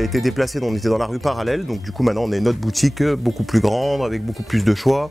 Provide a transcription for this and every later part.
été déplacé, on était dans la rue parallèle, donc du coup maintenant on a une autre boutique beaucoup plus grande, avec beaucoup plus de choix.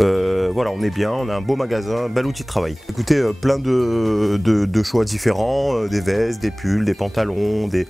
Euh, voilà, on est bien, on a un beau magasin, bel outil de travail. Écoutez, euh, plein de, choix différents, euh, des vestes, des pulls, des pantalons, des,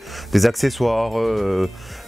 accessoires, euh,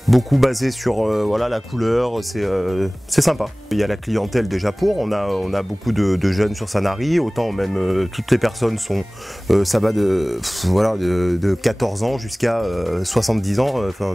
beaucoup basés sur euh, voilà, la couleur, c'est euh, c'est sympa. Il y a la clientèle déjà pour, on a, on a beaucoup de, jeunes sur Sanary, autant même euh, toutes les personnes sont, ça va de, voilà, de, de 14 ans jusqu'à euh, 70 ans, enfin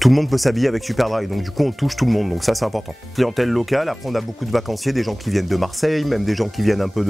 tout le monde peut s'habiller avec Superdry, donc du coup on touche tout le monde, donc ça c'est important. Clientèle locale, après on a beaucoup de vacanciers, des gens qui viennent de Marseille, même des gens qui viennent un peu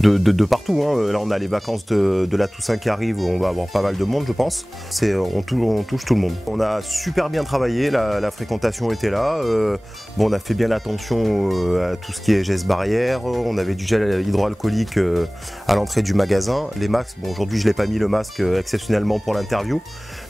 de, de, partout. hein. Là on a les vacances de, la Toussaint qui arrivent, où on va avoir pas mal de monde je pense. On, on touche tout le monde. On a super bien travaillé, la, fréquentation était là. Euh, bon, on a fait bien attention euh, à tout ce qui est gestes barrières, on avait du gel hydroalcoolique euh, à l'entrée du magasin. Les masques, bon aujourd'hui je l'ai pas mis le masque exceptionnellement pour l'interview,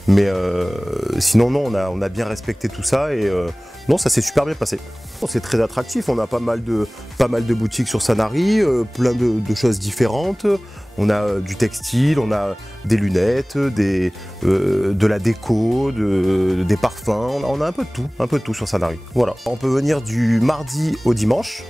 mais sinon non, on a, on a bien respecté tout ça et non, ça s'est super bien passé. C'est très attractif, on a pas mal de, pas mal de boutiques sur Sanary, plein de, choses différentes. On a du textile, on a des lunettes, des, de la déco, de- des parfums, on a, on a un peu de tout, un peu de tout sur Sanary. Voilà. On peut venir du mardi au dimanche,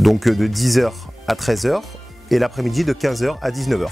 donc euh, de 10h à 13h, et l'après-midi de 15h à 19h.